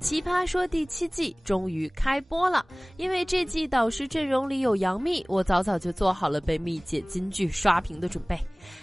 奇葩说第七季终于开播了，因为这季导师阵容里有杨幂，我早早就做好了被蜜姐金句刷屏的准备。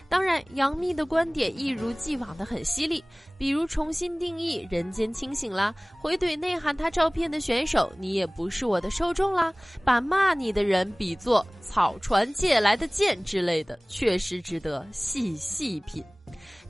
当然，杨幂的观点一如既往的很犀利，比如重新定义人间清醒啦，回怼内涵她照片的选手，你也不是我的受众啦，把骂你的人比作草船借来的箭之类的，确实值得细细品。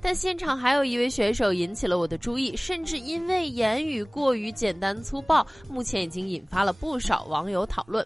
但现场还有一位选手引起了我的注意，甚至因为言语过于简单粗暴，目前已经引发了不少网友讨论。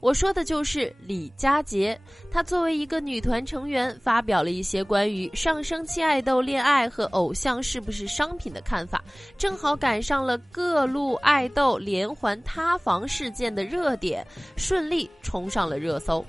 我说的就是李佳杰，她作为一个女团成员，发表了一些关于上升期爱豆恋爱和偶像是不是商品的看法，正好赶上了各路爱豆连环塌房事件的热点，顺利冲上了热搜。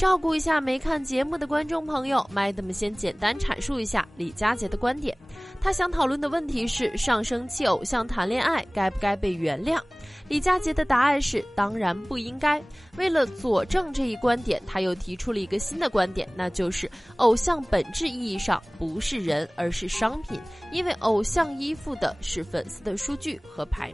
照顾一下没看节目的观众朋友，Madam 先简单阐述一下李佳杰的观点。他想讨论的问题是：上升期偶像谈恋爱该不该被原谅？李佳杰的答案是：当然不应该。为了佐证这一观点，他又提出了一个新的观点，那就是偶像本质意义上不是人，而是商品，因为偶像依附的是粉丝的数据和牌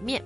面。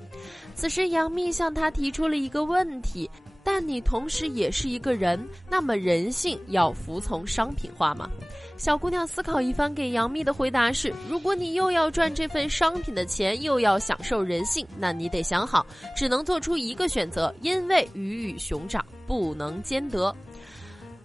此时，杨幂向他提出了一个问题。但你同时也是一个人，那么人性要服从商品化吗？小姑娘思考一番，给杨幂的回答是：如果你又要赚这份商品的钱，又要享受人性，那你得想好，只能做出一个选择，因为鱼与熊掌不能兼得。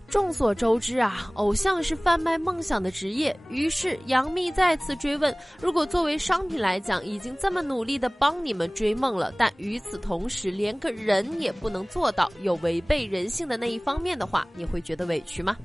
众所周知啊，偶像是贩卖梦想的职业。于是杨幂再次追问：如果作为商品来讲，已经这么努力的帮你们追梦了，但与此同时连个人也不能做到，有违背人性的那一方面的话，你会觉得委屈吗？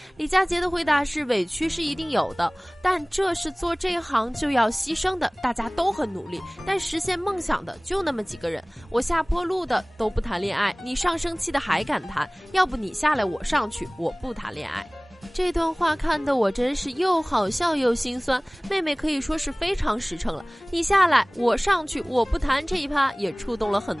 李佳杰的回答是：委屈是一定有的，但这是做这一行就要牺牲的。大家都很努力，但实现梦想的就那么几个人。我下坡路的都不谈恋爱，你上升期的还敢谈？要不你下来，我上去，我不谈恋爱。这段话看得我真是又好笑又心酸。妹妹可以说是非常实诚了，你下来，我上去，我不谈这一趴，也触动了很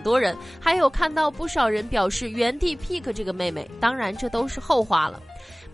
多人。还有看到不少人表示原地 pick 这个妹妹，当然这都是后话了。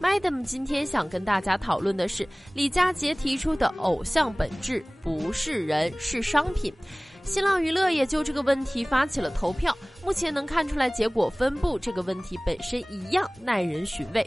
Madam 今天想跟大家讨论的是李佳杰提出的偶像本质不是人是商品，新浪娱乐也就这个问题发起了投票，目前能看出来结果分布这个问题本身一样耐人寻味。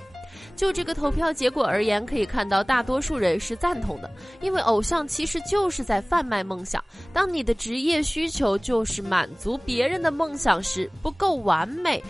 就这个投票结果而言，可以看到大多数人是赞同的，因为偶像其实就是在贩卖梦想。当你的职业需求就是满足别人的梦想时，不够完美。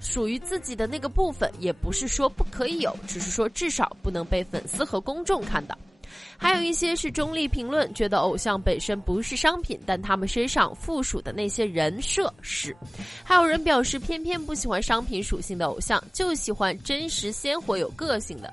属于自己的那个部分，也不是说不可以有，只是说至少不能被粉丝和公众看到。还有一些是中立评论，觉得偶像本身不是商品，但他们身上附属的那些人设是。还有人表示，偏偏不喜欢商品属性的偶像，就喜欢真实鲜活有个性的。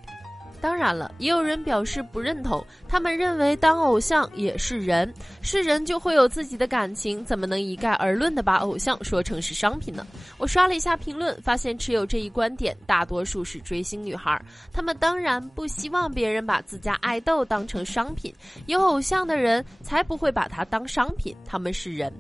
当然了，也有人表示不认同。他们认为当偶像也是人，是人就会有自己的感情，怎么能一概而论的把偶像说成是商品呢？我刷了一下评论，发现持有这一观点大多数是追星女孩。他们当然不希望别人把自家爱豆当成商品，有偶像的人才不会把它当商品，他们是人。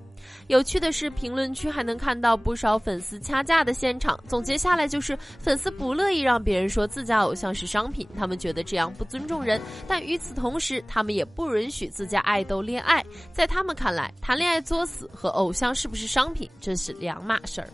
有趣的是，评论区还能看到不少粉丝掐架的现场。总结下来就是，粉丝不乐意让别人说自家偶像是商品，他们觉得这样不尊重人。但与此同时，他们也不允许自家爱豆恋爱。在他们看来，谈恋爱作死和偶像是不是商品，这是两码事儿。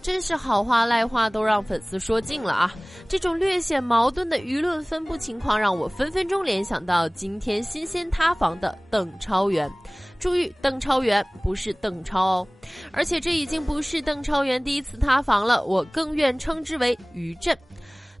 真是好话赖话都让粉丝说尽了啊！这种略显矛盾的舆论分布情况，让我分分钟联想到今天新鲜塌房的邓超元。注意，邓超元不是邓超哦，而且这已经不是邓超元第一次塌房了，我更愿称之为余震。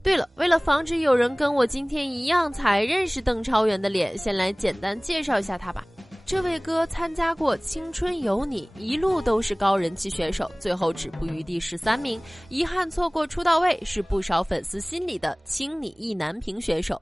对了，为了防止有人跟我今天一样才认识邓超元的脸，先来简单介绍一下他吧。这位哥参加过《青春有你》，一路都是高人气选手，最后止步于第十三名，遗憾错过出道位，是不少粉丝心里的青你意难平选手。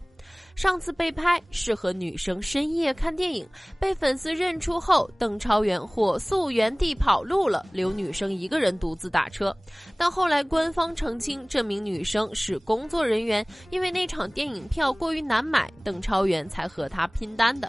上次被拍是和女生深夜看电影，被粉丝认出后，邓超元火速原地跑路了，留女生一个人独自打车。但后来官方澄清，这名女生是工作人员，因为那场电影票过于难买，邓超元才和她拼单的。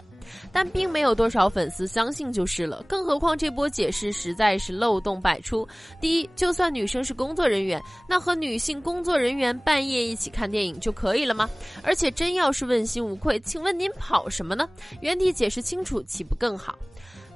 但并没有多少粉丝相信就是了。更何况这波解释实在是漏洞百出。第一，就算女生是工作人员，那和女性工作人员半夜一起看电影就可以了吗？而且真要是问心无愧，请问您跑什么呢？原地解释清楚岂不更好？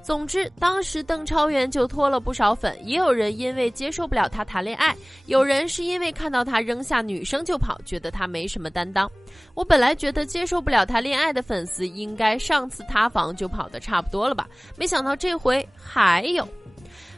总之，当时邓超元就脱了不少粉，也有人因为接受不了他谈恋爱，有人是因为看到他扔下女生就跑，觉得他没什么担当。我本来觉得接受不了他恋爱的粉丝应该上次塌房就跑的差不多了吧，没想到这回还有。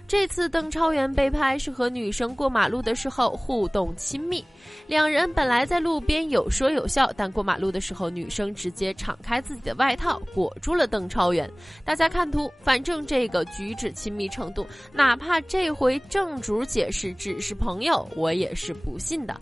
这次邓超元被拍是和女生过马路的时候互动亲密，两人本来在路边有说有笑，但过马路的时候女生直接敞开自己的外套裹住了邓超元。大家看图，反正这个举止亲密程度，哪怕这回正主解释只是朋友，我也是不信的。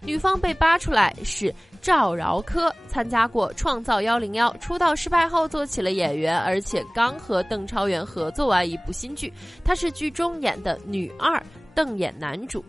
女方被扒出来是赵饶科，参加过《创造幺零幺》，出道失败后做起了演员，而且刚和邓超元合作完一部新剧，她是剧中演的女二，邓演男主。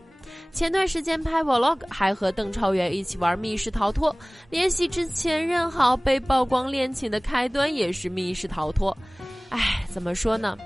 前段时间拍 vlog，还和邓超元一起玩密室逃脱，联系之前任豪被曝光恋情的开端也是密室逃脱。哎，怎么说呢？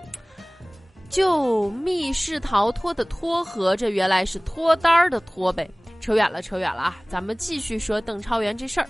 就密室逃脱的脱和这原来是脱单儿的脱呗。扯远了，扯远了啊！咱们继续说邓超元这事儿。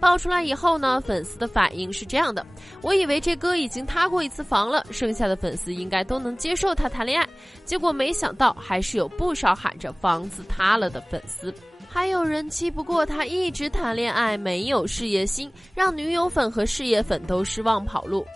爆出来以后呢，粉丝的反应是这样的：我以为这哥已经塌过一次房了，剩下的粉丝应该都能接受他谈恋爱。结果没想到，还是有不少喊着房子塌了的粉丝。还有人气不过他一直谈恋爱，没有事业心，让女友粉和事业粉都失望跑路。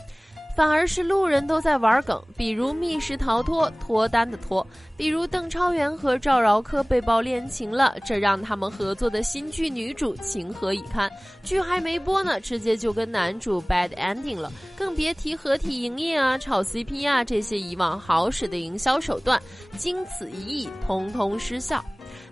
反而是路人都在玩梗，比如密室逃脱脱单的脱，比如邓超元和赵饶科被曝恋情了，这让他们合作的新剧女主情何以堪？剧还没播呢，直接就跟男主 bad ending 了，更别提合体营业啊、炒 CP 啊这些以往好使的营销手段，经此一役，通通失效。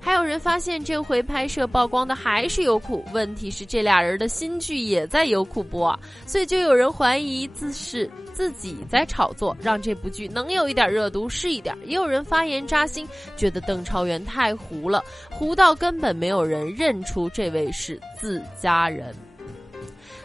还有人发现这回拍摄曝光的还是优酷，问题是这俩人的新剧也在优酷播，所以就有人怀疑自是自己在炒作，让这部剧能有一点热度是一点。也有人发言扎心，觉得邓超元太糊了，糊到根本没有人认出这位是自家人。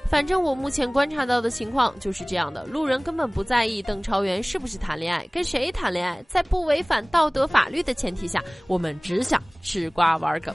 反正我目前观察到的情况就是这样的，路人根本不在意邓超元是不是谈恋爱，跟谁谈恋爱，在不违反道德法律的前提下，我们只想吃瓜玩梗。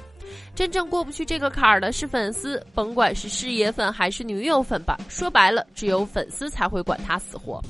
真正过不去这个坎儿的是粉丝，甭管是事业粉还是女友粉吧，说白了，只有粉丝才会管他死活。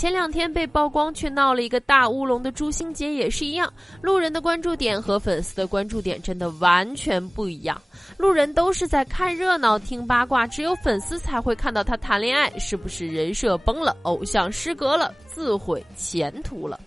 前两天被曝光却闹了一个大乌龙的朱星杰也是一样，路人的关注点和粉丝的关注点真的完全不一样。路人都是在看热闹、听八卦，只有粉丝才会看到他谈恋爱，是不是人设崩了、偶像失格了、自毁前途了？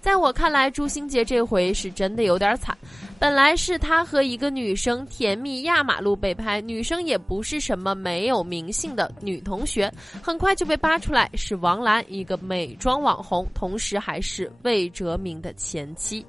在我看来，朱星杰这回是真的有点惨。本来是他和一个女生甜蜜压马路被拍，女生也不是什么没有名姓的女同学，很快就被扒出来是王兰，一个美妆网红，同时还是魏哲鸣的前妻。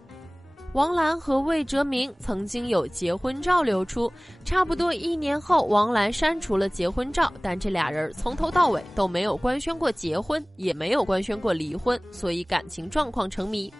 王兰和魏哲鸣曾经有结婚照流出，差不多一年后，王兰删除了结婚照，但这俩人从头到尾都没有官宣过结婚，也没有官宣过离婚，所以感情状况成谜。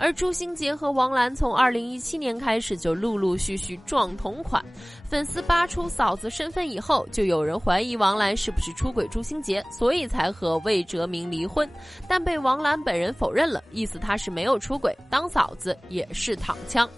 而朱星杰和王兰从二零一七年开始就陆陆续续撞同款，粉丝扒出嫂子身份以后，就有人怀疑王兰是不是出轨朱星杰，所以才和魏哲鸣离婚，但被王兰本人否认了，意思她是没有出轨，当嫂子也是躺枪。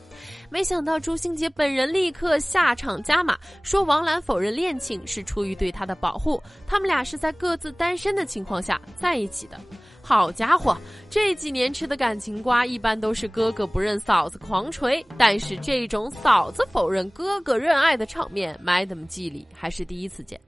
没想到朱星杰本人立刻下场加码，说王兰否认恋情是出于对他的保护，他们俩是在各自单身的情况下在一起的。好家伙，这几年吃的感情瓜一般都是哥哥不认嫂子狂锤，但是这种嫂子否认哥哥认爱的场面，Madam 记里还是第一次见。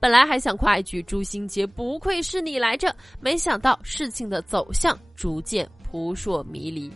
本来还想夸一句朱星杰不愧是你来着，没想到事情的走向逐渐扑朔迷离。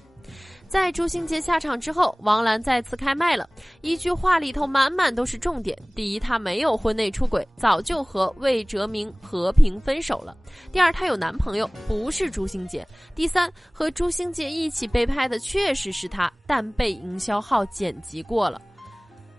在朱星杰下场之后，王兰再次开麦了。一句话里头满满都是重点：第一，她没有婚内出轨，早就和魏哲鸣和平分手了；第二，她有男朋友，不是朱星杰；第三，和朱星杰一起被拍的确实是他，但被营销号剪辑过了。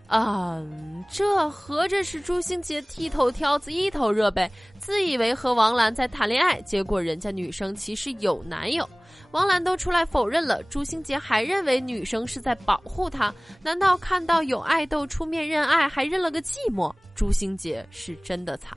嗯，这合着是朱星杰剃头挑子一头热呗？自以为和王兰在谈恋爱，结果人家女生其实有男友。王兰都出来否认了，朱星杰还认为女生是在保护他，难道看到有爱豆出面认爱，还认了个寂寞？朱星杰是真的惨。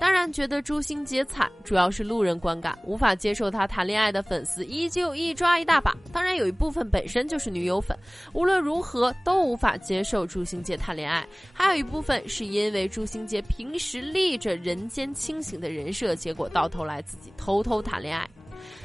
当然，觉得朱星杰惨，主要是路人观感，无法接受他谈恋爱的粉丝依旧一抓一大把。当然，有一部分本身就是女友粉，无论如何都无法接受朱星杰谈恋爱。还有一部分是因为朱星杰平时立着人间清醒的人设，结果到头来自己偷偷谈恋爱。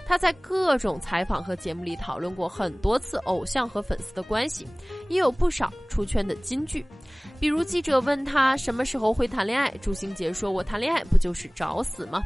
他在各种采访和节目里讨论过很多次偶像和粉丝的关系，也有不少出圈的金句。比如记者问他什么时候会谈恋爱，朱星杰说：“我谈恋爱不就是找死吗？”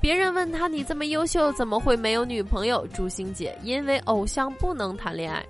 别人问他：“你这么优秀，怎么会没有女朋友？”朱星杰因为偶像不能谈恋爱。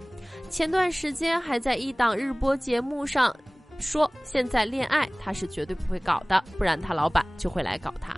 前段时间还在一档日播节目上说：“现在恋爱他是绝对不会搞的，不然他老板就会来搞他。”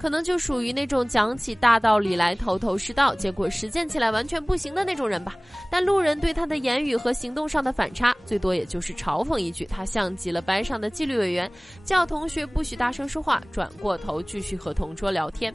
可能就属于那种讲起大道理来头头是道，结果实践起来完全不行的那种人吧。但路人对他的言语和行动上的反差，最多也就是嘲讽一句：“他像极了班上的纪律委员，叫同学不许大声说话，转过头继续和同桌聊天。”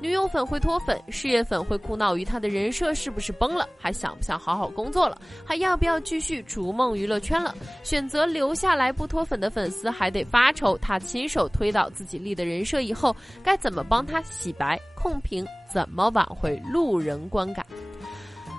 女友粉会脱粉，事业粉会苦恼于他的人设是不是崩了，还想不想好好工作了，还要不要继续逐梦娱乐圈了？选择留下来不脱粉的粉丝还得发愁，他亲手推倒自己立的人设以后，该怎么帮他洗白控评？怎么挽回路人观感？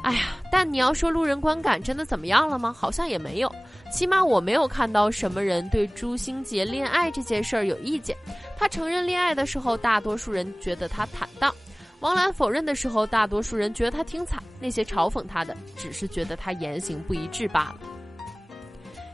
哎呀，但你要说路人观感真的怎么样了吗？好像也没有，起码我没有看到什么人对朱星杰恋爱这件事儿有意见。他承认恋爱的时候，大多数人觉得他坦荡；王兰否认的时候，大多数人觉得他挺惨。那些嘲讽他的，只是觉得他言行不一致罢了。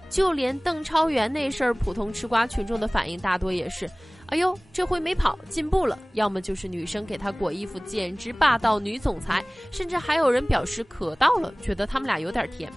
就连邓超元那事儿，普通吃瓜群众的反应大多也是。哎呦，这回没跑，进步了。要么就是女生给他裹衣服，简直霸道女总裁。甚至还有人表示可到了，觉得他们俩有点甜。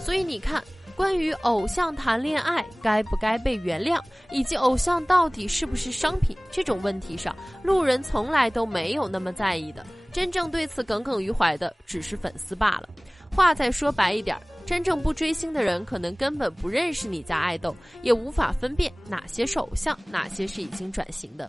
所以你看，关于偶像谈恋爱该不该被原谅，以及偶像到底是不是商品这种问题上，路人从来都没有那么在意的。真正对此耿耿于怀的，只是粉丝罢了。话再说白一点。真正不追星的人，可能根本不认识你家爱豆，也无法分辨哪些是偶像，哪些是已经转型的。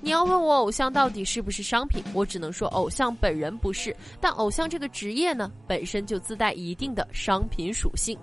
你要问我偶像到底是不是商品，我只能说偶像本人不是，但偶像这个职业呢，本身就自带一定的商品属性。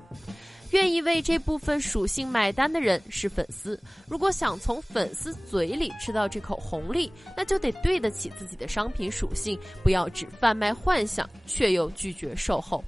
愿意为这部分属性买单的人是粉丝。如果想从粉丝嘴里吃到这口红利，那就得对得起自己的商品属性，不要只贩卖幻想，却又拒绝售后。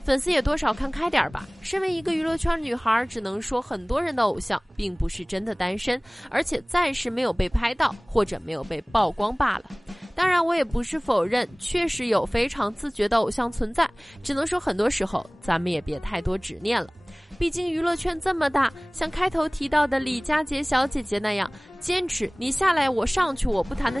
粉丝也多少看开点吧。身为一个娱乐圈女孩，只能说很多人的偶像并不是真的单身，而且暂时没有被拍到或者没有被曝光罢了。当然，我也不是否认，确实有非常自觉的偶像存在。只能说，很多时候咱们也别太多执念了。毕竟娱乐圈这么大，像开头提到的李佳杰小姐姐那样，坚持你下来我上去我不谈的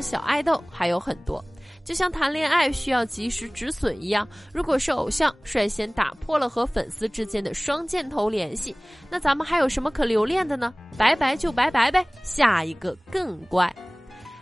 小爱豆还有很多。就像谈恋爱需要及时止损一样，如果是偶像率先打破了和粉丝之间的双箭头联系，那咱们还有什么可留恋的呢？拜拜就拜拜呗，下一个更乖。